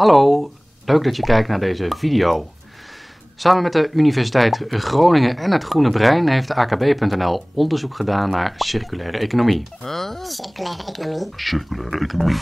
Hallo, leuk dat je kijkt naar deze video. Samen met de Universiteit Groningen en het Groene Brein heeft de AKB.nl onderzoek gedaan naar circulaire economie. Circulaire economie. Circulaire economie.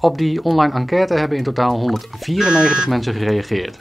Op die online enquête hebben in totaal 194 mensen gereageerd.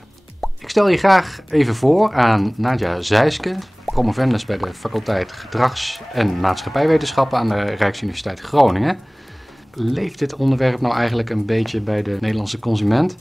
Ik stel je graag even voor aan Nadja Zijske, promovendus bij de faculteit Gedrags- en Maatschappijwetenschappen aan de Rijksuniversiteit Groningen. Leeft dit onderwerp nou eigenlijk een beetje bij de Nederlandse consument?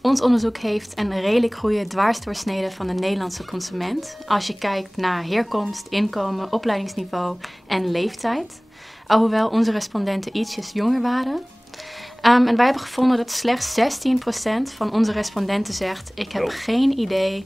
Ons onderzoek heeft een redelijk goede dwarsdoorsnede van de Nederlandse consument. Als je kijkt naar herkomst, inkomen, opleidingsniveau en leeftijd. Alhoewel onze respondenten ietsjes jonger waren. Um, en wij hebben gevonden dat slechts 16% van onze respondenten zegt: Ik heb geen idee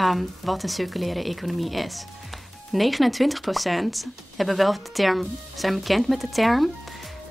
um, wat een circulaire economie is. 29% hebben wel de term, zijn bekend met de term,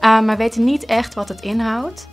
uh, maar weten niet echt wat het inhoudt.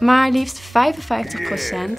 Maar liefst 55%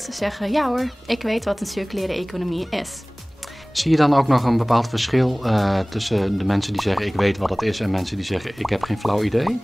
zeggen: Ja hoor, ik weet wat een circulaire economie is. Zie je dan ook nog een bepaald verschil uh, tussen de mensen die zeggen ik weet wat het is en mensen die zeggen ik heb geen flauw idee?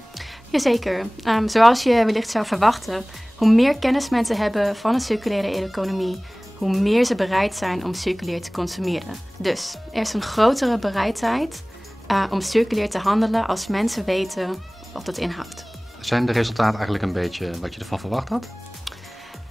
Jazeker. Um, zoals je wellicht zou verwachten, hoe meer kennis mensen hebben van een circulaire economie, hoe meer ze bereid zijn om circulair te consumeren. Dus er is een grotere bereidheid uh, om circulair te handelen als mensen weten wat het inhoudt. Zijn de resultaten eigenlijk een beetje wat je ervan verwacht had?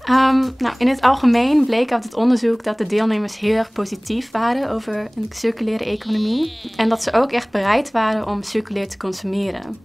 Um, nou, in het algemeen bleek uit het onderzoek dat de deelnemers heel erg positief waren over een circulaire economie. En dat ze ook echt bereid waren om circulair te consumeren.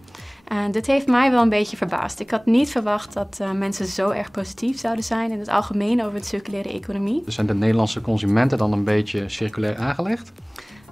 En dit heeft mij wel een beetje verbaasd. Ik had niet verwacht dat uh, mensen zo erg positief zouden zijn in het algemeen over de circulaire economie. Dus zijn de Nederlandse consumenten dan een beetje circulair aangelegd?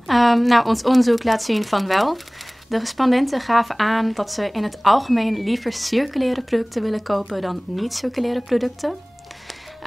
Um, nou, ons onderzoek laat zien van wel. De respondenten gaven aan dat ze in het algemeen liever circulaire producten willen kopen dan niet-circulaire producten.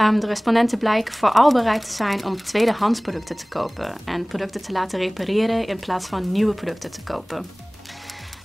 Um, de respondenten blijken vooral bereid te zijn om tweedehands producten te kopen en producten te laten repareren in plaats van nieuwe producten te kopen.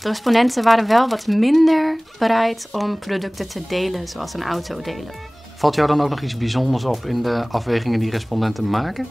De respondenten waren wel wat minder bereid om producten te delen, zoals een auto delen. Valt jou dan ook nog iets bijzonders op in de afwegingen die respondenten maken?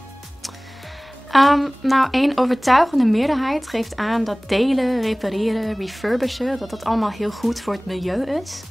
Um, nou, een overtuigende meerderheid geeft aan dat delen, repareren, refurbishen, dat dat allemaal heel goed voor het milieu is.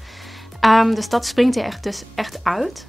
Um, dus dat springt er echt, dus echt uit.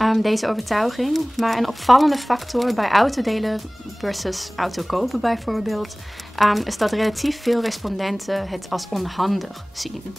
Um, deze overtuiging. Maar een opvallende factor bij autodelen versus auto kopen bijvoorbeeld, um, is dat relatief veel respondenten het als onhandig zien.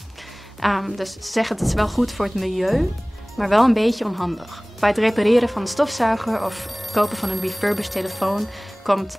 Um, dus ze zeggen het is wel goed voor het milieu, maar wel een beetje onhandig. Bij het repareren van een stofzuiger of kopen van een refurbished telefoon komt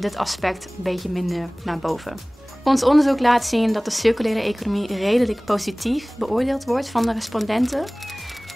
dit aspect een beetje minder naar boven. Ons onderzoek laat zien dat de circulaire economie redelijk positief beoordeeld wordt van de respondenten.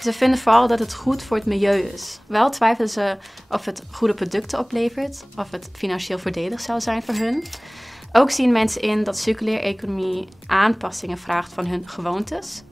Ze vinden vooral dat het goed voor het milieu is. Wel twijfelen ze of het goede producten oplevert, of het financieel voordelig zou zijn voor hun. Ook zien mensen in dat circulaire economie aanpassingen vraagt van hun gewoontes.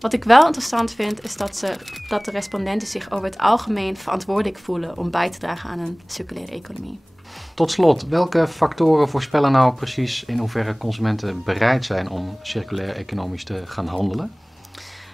Wat ik wel interessant vind, is dat, ze, dat de respondenten zich over het algemeen verantwoordelijk voelen om bij te dragen aan een circulaire economie. Tot slot, welke factoren voorspellen nou precies in hoeverre consumenten bereid zijn om circulair economisch te gaan handelen?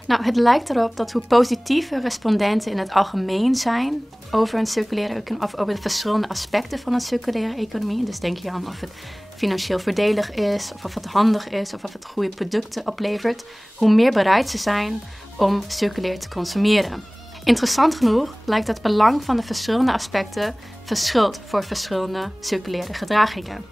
Nou, het lijkt erop dat hoe positiever respondenten in het algemeen zijn over een circulaire of over de verschillende aspecten van een circulaire economie. Dus denk je aan of het financieel voordelig is, of of het handig is, of of het goede producten oplevert, hoe meer bereid ze zijn om circulair te consumeren. Interessant genoeg lijkt het belang van de verschillende aspecten verschilt voor verschillende circulaire gedragingen.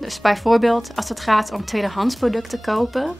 Dus bijvoorbeeld als het gaat om tweedehands producten kopen,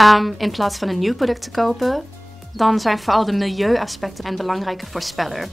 um, in plaats van een nieuw product te kopen, dan zijn vooral de milieuaspecten een belangrijke voorspeller.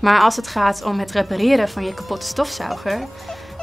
Maar als het gaat om het repareren van je kapotte stofzuiger,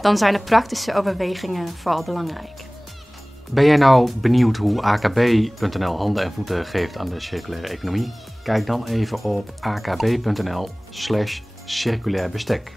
dan zijn de praktische overwegingen vooral belangrijk. Ben jij nou benieuwd hoe akb.nl handen en voeten geeft aan de circulaire economie? Kijk dan even op akb.nl slash circulair bestek.